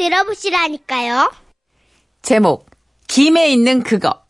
들어보시라니까요. 제목 김에 있는 그거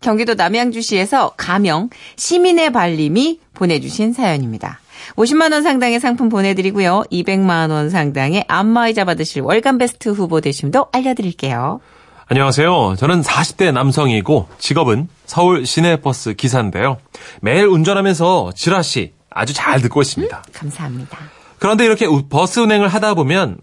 경기도 남양주시에서 가명 시민의 발림이 보내주신 사연입니다. 50만 원 상당의 상품 보내드리고요. 200만 원 상당의 안마의자 받으실 월간 베스트 후보 되심도 알려드릴게요. 안녕하세요. 저는 40대 남성이고 직업은 서울 시내버스 기사인데요. 매일 운전하면서 지라시 아주 잘 듣고 있습니다. 감사합니다. 그런데 이렇게 우- 버스 운행을 하다 보면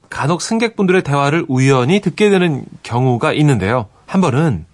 간혹 승객분들의 대화를 우연히 듣게 되는 경우가 있는데요. 한 번은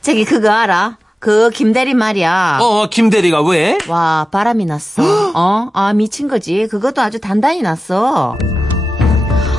저기 그거 알아? 그 김대리 말이야. 어 김대리가 왜? 와 바람이 났어. 어? 아 미친 거지. 그것도 아주 단단히 났어.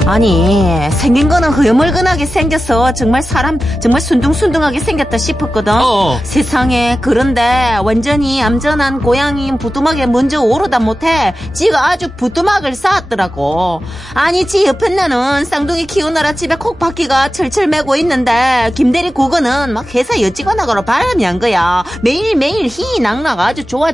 아니 생긴 거는 흐물근하게 생겨서 정말 사람 정말 순둥순둥하게 생겼다 싶었거든. 어. 세상에 그런데 완전히 얌전한 고양이 부뚜막에 먼저 오르다 못해 지가 아주 부뚜막을 쌓았더라고. 아니 지 옆에 나는 쌍둥이 키우느라 집에 콕바퀴가 철철 매고 있는데 김대리 그거는 막 회사 여직원하고로 바람이 한 거야. 매일매일 희낙낙 아주 좋아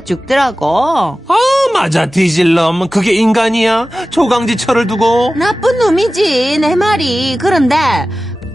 죽더라고. 아 맞아 뒤질놈 그게 인간이야 조강지 철을 두고 나쁜 놈이 지 내 말이. 그런데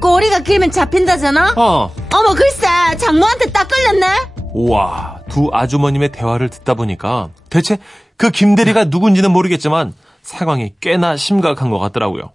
꼬리가 길면 잡힌다잖아. 어 어머 글쎄 장모한테 딱 걸렸네. 우와, 두 아주머님의 대화를 듣다 보니까 대체 그 김대리가 누군지는 모르겠지만 상황이 꽤나 심각한 것 같더라고요.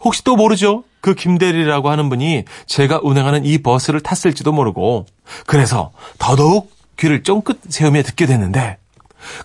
혹시 또 모르죠? 그 김대리라고 하는 분이 제가 운행하는 이 버스를 탔을지도 모르고 그래서 더더욱 귀를 쫑긋 세우며 듣게 됐는데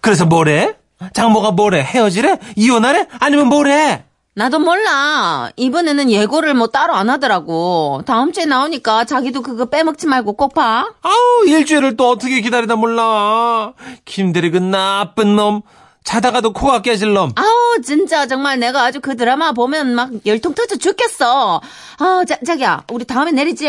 그래서 뭐래? 장모가 뭐래? 헤어지래? 이혼하래? 아니면 뭐래? 나도 몰라. 이번에는 예고를 뭐 따로 안 하더라고. 다음 주에 나오니까 자기도 그거 빼먹지 말고 꼭 봐. 아우 일주일을 또 어떻게 기다리다 몰라. 김대리 그 나쁜 놈 자다가도 코가 깨질 놈. 아우 진짜 정말 내가 아주 그 드라마 보면 막 열통 터져 죽겠어. 아 자, 자기야 우리 다음에 내리지.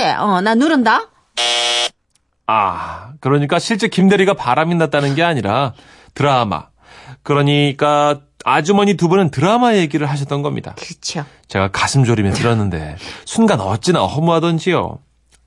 어 나 누른다. 아, 그러니까 실제 김대리가 바람이 났다는 게 아니라 드라마. 그러니까 아주머니 두 분은 드라마 얘기를 하셨던 겁니다. 그쵸. 제가 가슴 졸이며 들었는데 순간 어찌나 허무하던지요.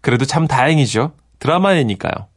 그래도 참 다행이죠. 드라마이니까요.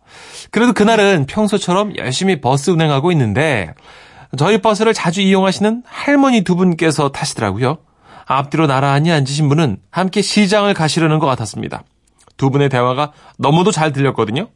그래도 그날은 평소처럼 열심히 버스 운행하고 있는데 저희 버스를 자주 이용하시는 할머니 두 분께서 타시더라고요. 앞뒤로 나란히 앉으신 분은 함께 시장을 가시려는 것 같았습니다. 두 분의 대화가 너무도 잘 들렸거든요.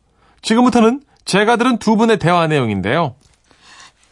지금부터는 제가 들은 두 분의 대화 내용인데요.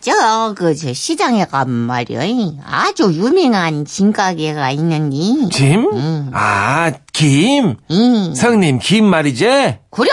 저, 그, 저, 시장에 가면 말이야. 아주 유명한 짐가게가 있는데. 짐? 음. 아, 김? 음. 성님, 김 말이지? 그래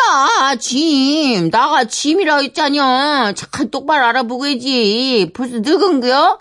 짐 나가 짐이라 했잖여. 잠깐 똑바로 알아보고 해지. 벌써 늙은 거야?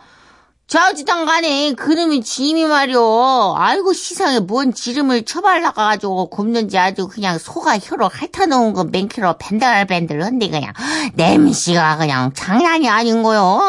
저지당 간에 그놈이 짐이 말이오. 아이고 시상에 뭔 지름을 쳐발라가지고 굽는지 아주 그냥 소가 혀로 핥아놓은 거 맹키로 밴들밴들 한데 그냥 냄새가 그냥 장난이 아닌 거요.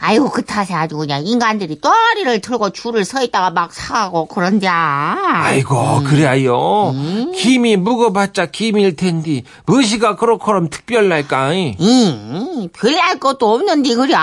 아이고 그 탓에 아주 그냥 인간들이 또아리를 틀고 줄을 서 있다가 막 사고 그런자. 아이고, 그래요. 김이 묵어봤자 김일 텐디, 무시가 그렇고럼 특별날까? 응, 별할 것도 없는데 그래.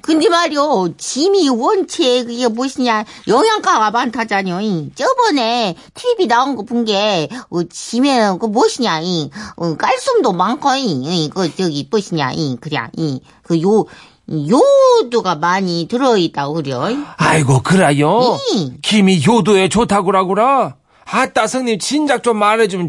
근데 말이오, 짐이 원체 그게 무엇이냐 영양가가 많다잖여. 저번에 TV 나온 거 본 게 어, 짐에 그 무엇이냐, 이, 어, 깔숨도 많고, 이, 그 저기 무엇이냐, 이, 그래, 이, 그요 요도가 많이 들어있다고 그래요. 아이고, 그래요. 응. 김이 효도에 좋다구라구라. 아따, 성님, 진작 좀 말해주면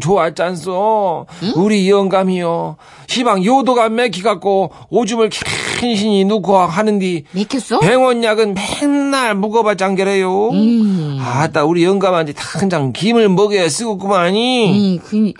좋았잖소. 우리 영감이요. 희망 요도가 맥히갖고 오줌을 캔신히 누고 하는디. 맥혔어? 병원약은 맨날 묵어봤장게래요. 음. 아따, 우리 영감한테 당장 김을 먹여야 쓰겠구만이. 응, 그,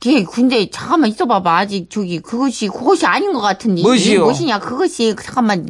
걔, 근데, 잠깐만 있어봐봐. 아직, 저기, 그것이, 그것이 아닌 것 같은데. 무엇이요? 무엇이냐, 그것이, 잠깐만,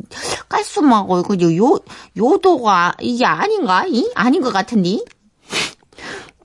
깔숨하고, 그, 요, 요도가, 이게 아닌가? 이? 아닌 것 같은데?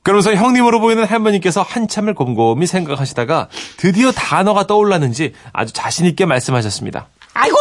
그러면서 형님으로 보이는 할머니께서 한참을 곰곰이 생각하시다가 드디어 단어가 떠올랐는지 아주 자신있게 말씀하셨습니다. 아이고,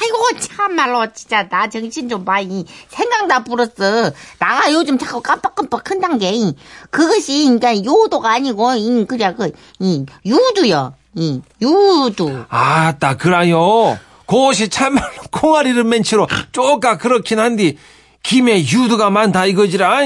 아이고, 참말로, 진짜, 나 정신 좀 봐, 이. 생각 다 불었어. 나가 요즘 자꾸 깜빡깜빡 한단 게, 이. 그것이, 그니까, 요도가 아니고, 이, 그래, 그, 이, 유두요. 이, 유두. 아 따, 그라요. 그것이 참말로 콩알이를 맨치로 쪼까 그렇긴 한디 김에 유두가 많다 이거지라.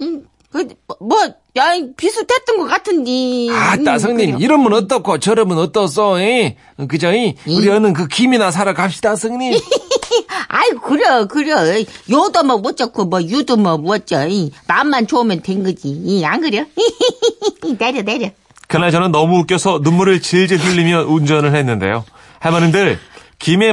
음, 그, 뭐, 야, 비슷했던 것 같은데. 아따, 음, 성님, 그래요. 이러면 어떻고 저러면 어떻소? 이? 그저, 이? 우리 얼른 그 김이나 사러 갑시다, 성님. 아이, 아이 그래 그래 요도 뭐 못잡고 뭐 유도 뭐 못져 마음만 좋으면 된 거지 안 그래? 내려 내려 그날 저는 너무 웃겨서 눈물을 질질 흘리며 운전을 했는데요. 할머님들, 김에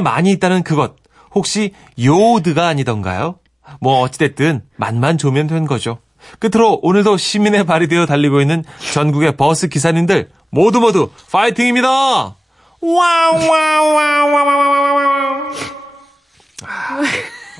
많이 있다는 그것, 혹시 요오드가 아니던가요? 뭐 어찌됐든 맛만 좋으면 된 거죠. 끝으로 오늘도 시민의 발이 되어 달리고 있는 전국의 버스 기사님들 모두 모두 파이팅입니다! 와와와와와와와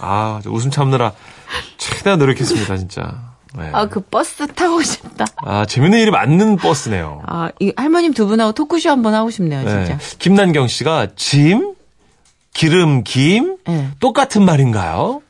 아, 저 웃음 참느라 최대한 노력했습니다, 진짜. 네. 아, 그 버스 타고 싶다. 아, 재밌는 일이 많는 버스네요. 아, 이 할머님 두 분하고 토크쇼 한번 하고 싶네요, 진짜. 네. 김난경 씨가 짐, 기름, 김 네. 똑같은 말인가요?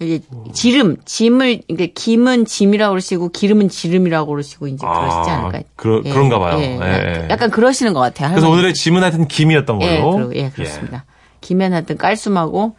이게 지름, 짐을, 이게 김은 짐이라고 그러시고 기름은 지름이라고 그러시고 이제 그러시지 아, 않을까요? 그러- 그런가 봐요. 예, 예. 약간 그러시는 것 같아요. 그래서. 오늘의 짐은 하여튼 김이었던 예, 걸로. 그러, 예, 그렇 습니다. 김엔 하여튼 깔숨하고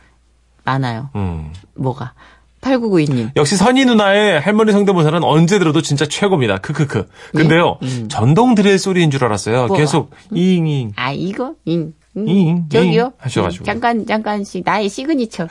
많아요. 예. 음. 뭐가. 8992님. 역시 선희 누나의 할머니 성대모사는 언제 들어도 진짜 최고입니다. 크크크. 근데요, 전동 드릴 소리인 줄 알았어요. 예? 뭐가? 계속 잉잉. 아, 이거? 잉. 잉. 잉, 저기요? 잉 하셔가지고. 잉. 잠깐, 잠깐씩 나의 시그니처. 어,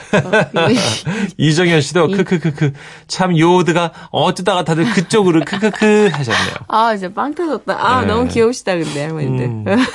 이거. 이정현 씨도 크크크크. 참 요드가 어쩌다가 다들 그쪽으로 크크크 하셨네요. 아, 진짜 빵 터졌다. 아, 네. 너무 귀여우시다, 근데, 할머니들. 음.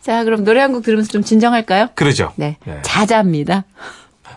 자, 그럼 노래 한 곡 들으면서 좀 진정할까요? 그러죠. 네. 네. 자자입니다.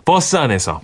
버스 안에서.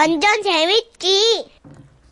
완전 재밌지.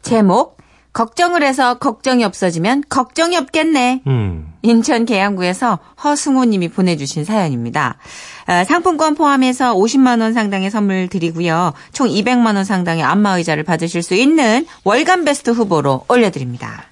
제목, 걱정을 해서 걱정이 없어지면 걱정이 없겠네. 음. 인천 계양구에서 허승호 님이 보내주신 사연입니다. 아, 상품권 포함해서 50만 원 상당의 선물 드리고요. 총 200만 원 상당의 안마의자를 받으실 수 있는 월간 베스트 후보로 올려드립니다.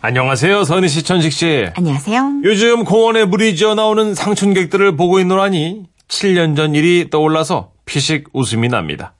안녕하세요, 선희 씨, 천식 씨. 안녕하세요. 요즘 공원에 물이 지어 나오는 상춘객들을 보고 있노라니 7년 전 일이 떠올라서 피식 웃음이 납니다.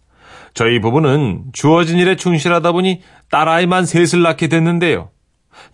저희 부부는 주어진 일에 충실하다 보니 딸아이만 셋을 낳게 됐는데요.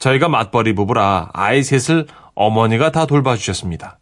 저희가 맞벌이 부부라 아이 셋을 어머니가 다 돌봐주셨습니다.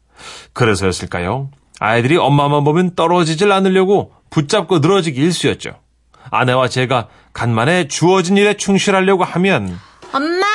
그래서였을까요? 아이들이 엄마만 보면 떨어지질 않으려고 붙잡고 늘어지기 일쑤였죠. 아내와 제가 간만에 주어진 일에 충실하려고 하면 엄마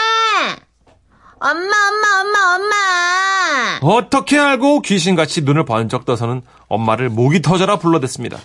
엄마 엄마 엄마 엄마 어떻게 알고 귀신같이 눈을 번쩍 떠서는 엄마를 목이 터져라 불러댔습니다.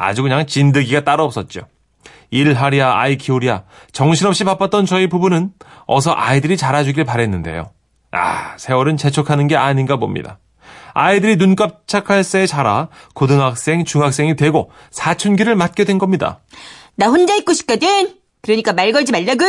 아주 그냥 진드기가 따로 없었죠. 일하랴 아이 키우랴 정신없이 바빴던 저희 부부는 어서 아이들이 자라주길 바랬는데요. 아 세월은 재촉하는 게 아닌가 봅니다. 아이들이 눈 깜짝할 새에 자라 고등학생 중학생이 되고 사춘기를 맞게 된 겁니다. 나 혼자 있고 싶거든. 그러니까 말 걸지 말라고.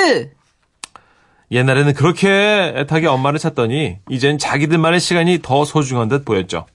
옛날에는 그렇게 애타게 엄마를 찾더니 이젠 자기들만의 시간이 더 소중한 듯 보였죠.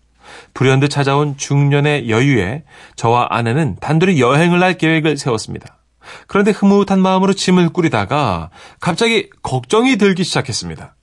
불현듯 찾아온 중년의 여유에 저와 아내는 단둘이 여행을 할 계획을 세웠습니다. 그런데 흐뭇한 마음으로 짐을 꾸리다가 갑자기 걱정이 들기 시작했습니다.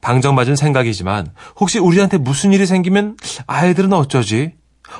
방정맞은 생각이지만 혹시 우리한테 무슨 일이 생기면 아이들은 어쩌지?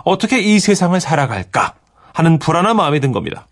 어떻게 이 세상을 살아갈까? 하는 불안한 마음이 든 겁니다.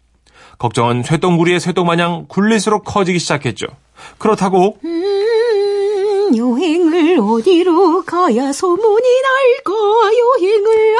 걱정은 쇠똥구리의 쇠똥마냥 굴릴수록 커지기 시작했죠. 그렇다고 음, 여행을 어디로 가야 소문이 날까? 여행을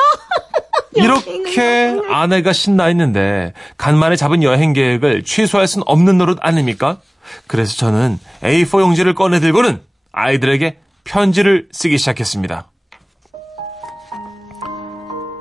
이렇게 아내가 신나 있는데 간만에 잡은 여행 계획을 취소할 순 없는 노릇 아닙니까? 그래서 저는 A4 용지를 꺼내 들고는 아이들에게 편지를 쓰기 시작했습니다.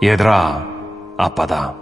얘들아, 아빠다.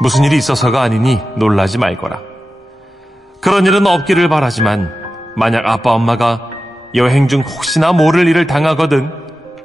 무슨 일이 있어서가 아니니 놀라지 말거라. 그런 일은 없기를 바라지만 만약 아빠 엄마가 여행 중 혹시나 모를 일을 당하거든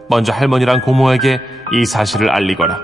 먼저 할머니랑 고모에게 이 사실을 알리거라.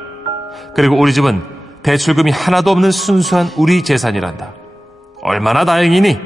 그리고 우리 집은 대출금이 하나도 없는 순수한 우리 재산이란다. 얼마나 다행이니?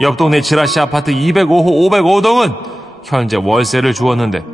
옆 동네 지라시 아파트 205호 505동은 현재 월세를 주었는데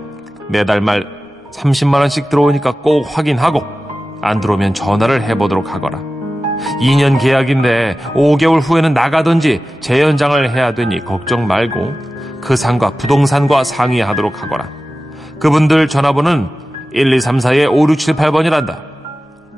매달 말 30만원씩 들어오니까 꼭 확인하고 안 들어오면 전화를 해보도록 하거라. 2년 계약인데 5개월 후에는 나가든지 재연장을 해야 되니 걱정 말고 그 상과 부동산과 상의하도록 하거라. 그분들 전화번호는 12342-5678번이란다.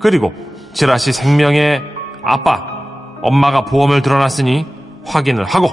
그리고 지라시 생명의 아빠, 엄마가 보험을 들어놨으니 확인을 하고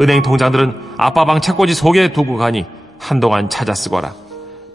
은행 통장들은 아빠 방 책꽂이 속에 두고 가니 한동안 찾아 쓰거라.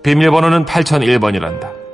비밀번호는 8001번이란다.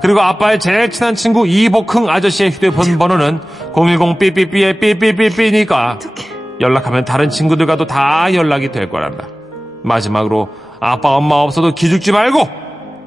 그리고 아빠의 제일 친한 친구 이복흥 아저씨의 휴대폰 번호는 010 삐삐삐의 삐삐삐삐니까 연락하면 다른 친구들과도 다 연락이 될 거란다. 마지막으로 아빠 엄마 없어도 기죽지 말고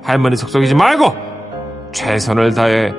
할머니 속썩이지 말고 최선을 다해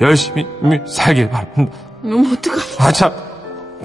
열심히 살길 바랍니다. 너무 어떡하 아, 참.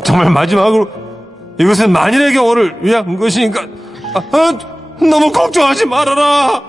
정말 마지막으로 이것은 만인의 경우를 위한 것이니까 아, 아, 너무 걱정하지 말아라.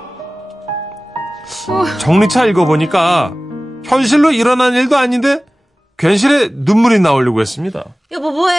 정리차 읽어보니까 현실로 일어난 일도 아닌데 괜시레 눈물이 나오려고 했습니다. 여보 뭐해?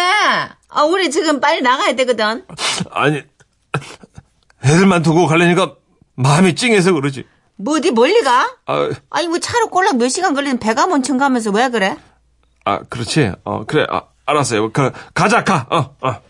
아 우리 지금 빨리 나가야 되거든. 아니 애들만 두고 가려니까 마음이 찡해서 그러지. 뭐 어디 멀리 가? 아, 아니 뭐 차로 꼴랑 몇 시간 걸리는 배가 먼청 가면서 왜 그래? 아 그렇지. 어 그래. 아, 알았어요. 그, 가자 가. 어, 어.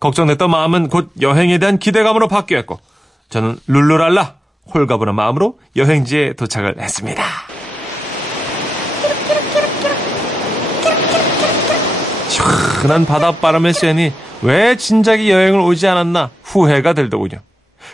걱정됐던 마음은 곧 여행에 대한 기대감으로 바뀌었고 저는 룰루랄라 홀가분한 마음으로 여행지에 도착을 했습니다. 시원한 바닷바람에 쐬니 왜 진작에 여행을 오지 않았나 후회가 들더군요.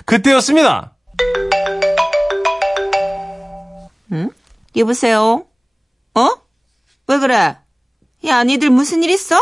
그때였습니다. 여보세요? 어? 왜 그래? 야, 니들 무슨 일 있어?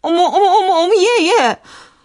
어머, 어머, 어머, 어머, 얘, 얘.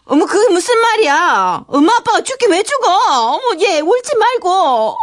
어머, 그게 무슨 말이야? 엄마, 아빠가 죽긴 왜 죽어? 어머, 얘, 울지 말고.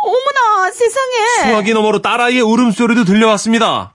어머나, 세상에. 수화기 너머로 딸아이의 울음소리도 들려왔습니다.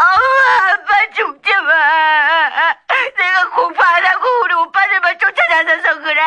엄마, 죽지 마. 내가 공부 안 하고 우리 오빠들만 쫓아다녀서 그래.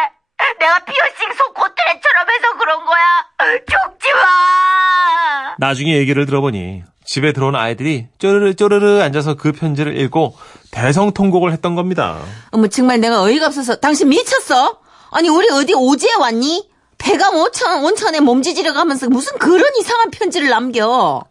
내가 피어싱 속콧대처럼 해서 그런 거야. 죽지 마. 나중에 얘기를 들어보니 집에 들어온 아이들이 쪼르르 쪼르르 앉아서 그 편지를 읽고 대성통곡을 했던 겁니다. 어머, 정말 내가 어이가 없어서. 당신 미쳤어? 아니, 우리 어디 오지에 왔니? 배가 온천, 온천에 몸지지려 가면서 무슨 그런 이상한 편지를 남겨.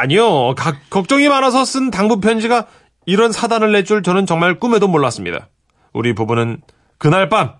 아니요. 각- 걱정이 많아서 쓴 당부 편지가 이런 사단을 낼 줄 저는 정말 꿈에도 몰랐습니다. 우리 부부는 그날 밤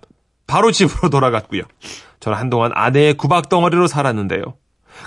바로 집으로 돌아갔고요. 저는 한동안 아내의 구박덩어리로 살았는데요.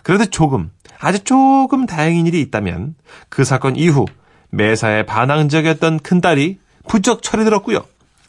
그래도 조금, 아주 조금 다행인 일이 있다면 그 사건 이후 매사에 반항적이었던 큰딸이 부쩍 철이 들었고요.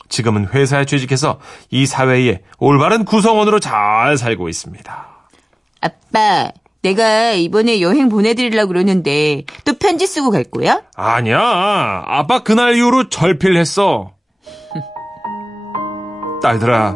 지금은 회사에 취직해서 이 사회의 올바른 구성원으로 잘 살고 있습니다. 아빠, 내가 이번에 여행 보내드리려고 그러는데 또 편지 쓰고 갈 거야? 아니야. 아빠 그날 이후로 절필했어. 딸들아,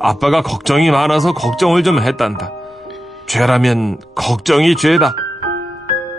아빠가 걱정이 많아서 걱정을 좀 했단다. 죄라면 걱정이 죄다.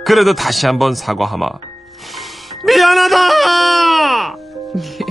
그래도 다시 한번 사과하마. 미안하다!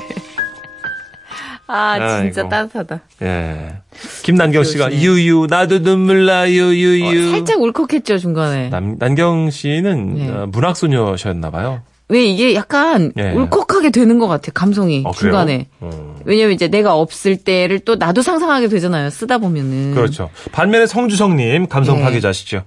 아, 진짜 따뜻하다. 예. 김난경 씨가 유유, 나도 눈물 나요, 유유. 어, 살짝 울컥했죠, 중간에. 남, 난경 씨는 네. 어, 문학 소녀셨나 봐요. 왜 이게 약간 예. 울컥하게 되는 것 같아, 감성이. 어? 중간에. 어. 왜냐면 이제 내가 없을 때를 또 나도 상상하게 되잖아요, 쓰다 보면은. 그렇죠. 반면에 성주성님 감성 네. 파괴자시죠.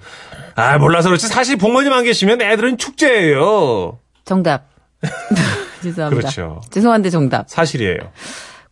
아 몰라서 그렇지 사실 부모님 안 계시면 애들은 축제예요. 정답. 죄송합니다. 그렇죠. 죄송한데 정답. 사실이에요.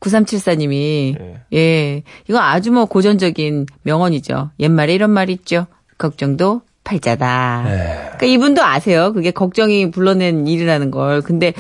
9374님이, 예. 예. 이거 아주 뭐 고전적인 명언이죠. 옛말에 이런 말이 있죠. 걱정도 팔자다. 네. 그러니까 이분도 아세요. 그게 걱정이 불러낸 일이라는 걸. 근데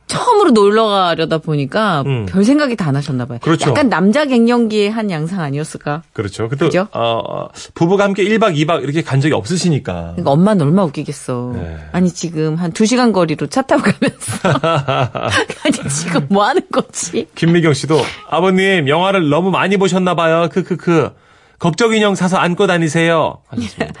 처음으로 놀러 가려다 보니까 음. 별 생각이 다 나셨나 봐요. 그렇죠. 약간 남자 갱년기의 한 양상 아니었을까? 그렇죠. 그때 그죠? 어, 어, 부부가 함께 1박 2박 이렇게 간 적이 없으시니까. 그러니까 엄마는 얼마 웃기겠어. 네. 아니 지금 한 2시간 거리로 차 타고 가면서 아니 지금 뭐 하는 거지? 김미경 씨도 아버님 영화를 너무 많이 보셨나 봐요. 크크크. 걱정 인형 사서 안고 다니세요. 하셨습니다.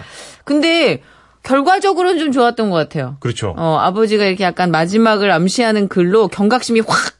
근데 결과적으로는 좀 좋았던 것 같아요. 그렇죠. 어, 아버지가 이렇게 약간 마지막을 암시하는 글로 경각심이 확,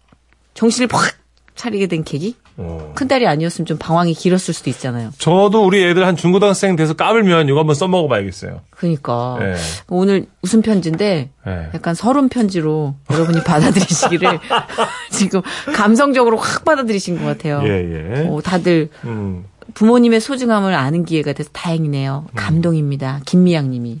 정신을 확 차리게 된 계기? 어. 큰딸이 아니었으면 좀 방황이 길었을 수도 있잖아요. 저도 우리 애들 한 중고등학생 돼서 까불면 이거 한번 써먹어 봐야겠어요. 그러니까. 예. 오늘 웃음 편지인데 예. 약간 서른 편지로 여러분이 받아들이시기를 지금 감성적으로 확 받아들이신 것 같아요. 예, 예. 어, 다들 음, 부모님의 소중함을 아는 기회가 돼서 다행이네요. 감동입니다. 김미양 님이.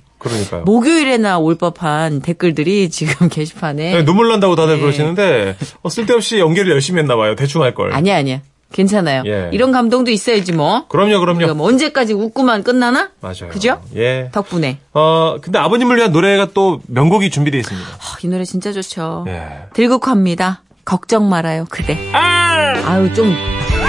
그러니까요. 목요일에나 올 법한 댓글들이 지금 게시판에 네, 눈물 난다고 다들 네. 그러시는데 어, 쓸데없이 연기를 열심히 했나 봐요. 대충 할 걸. 아니야 아니야 괜찮아요. 예. 이런 감동도 있어야지 뭐. 그럼요, 그럼요. 우리가 뭐 언제까지 웃고만 끝나나? 맞아요. 그죠? 예. 덕분에 어, 근데 아버님을 위한 노래가 또 명곡이 준비되어 있습니다. 아, 이 노래 진짜 좋죠. 예. 들국화입니다. 걱정 말아요 그대. 아유 좀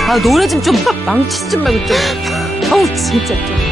아, 노래 좀 좀 망치지 좀 말고 좀. 어우 진짜 좀.